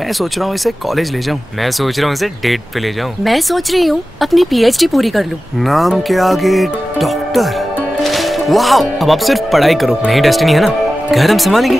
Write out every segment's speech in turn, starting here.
मैं सोच रहा हूँ इसे कॉलेज ले जाऊँ। मैं सोच रहा हूँ इसे डेट पे ले जाऊँ। मैं सोच रही हूँ अपनी पीएचडी पूरी कर लूँ। नाम के आगे डॉक्टर वाह अब आप सिर्फ़ पढ़ाई करो। नहीं डेस्टिनी है ना? घर हम संभालेंगे।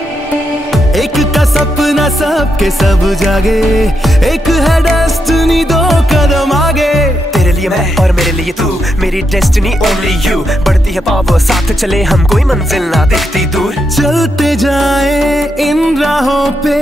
एक का सपना सबके सब जागे। एक है डेस्टिनी दो कदम आगे। तेरे लिए मैं और मेरे लिए तू मेरी डेस्टिनी ओनली यू बढ़ती है पावर साथ चले हम कोई मंजिल ना दिखती दूर। चलते जाए इन पे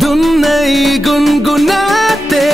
धुन नई गुनगुनाते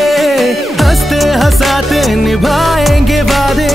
हँसते हंसाते निभाएँगे वादे।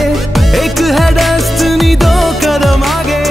एक है डेस्टिनी दो कदम आगे।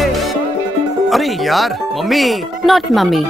अरे यार mummy. Not mummy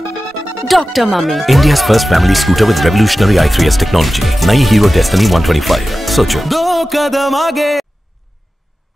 doctor mummy India's first family scooter with revolutionary i3s technology. नई हीरो डेस्टिनी 125. सोचो दो कदम आगे।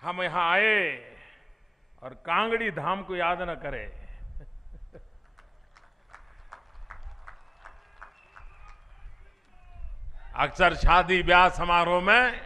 हम यहाँ आए और कांगड़ी धाम को याद न करें। अक्सर शादी ब्याह समारोह में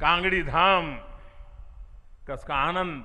कांगड़ी धाम का उसका आनंद,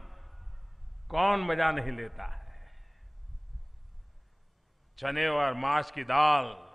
कौन मज़ा नहीं लेता है? चने और मांस की दाल।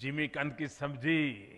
जिमीकंद की सब्ज़ी।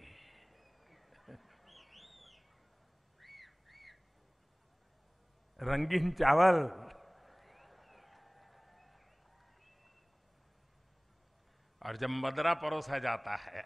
रंगीन चावल। और जब मदरा परोसा जाता है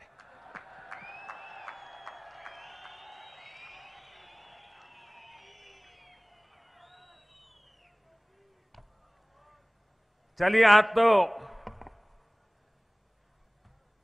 चलिए आज तो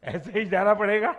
ऐसे ही जाना पड़ेगा।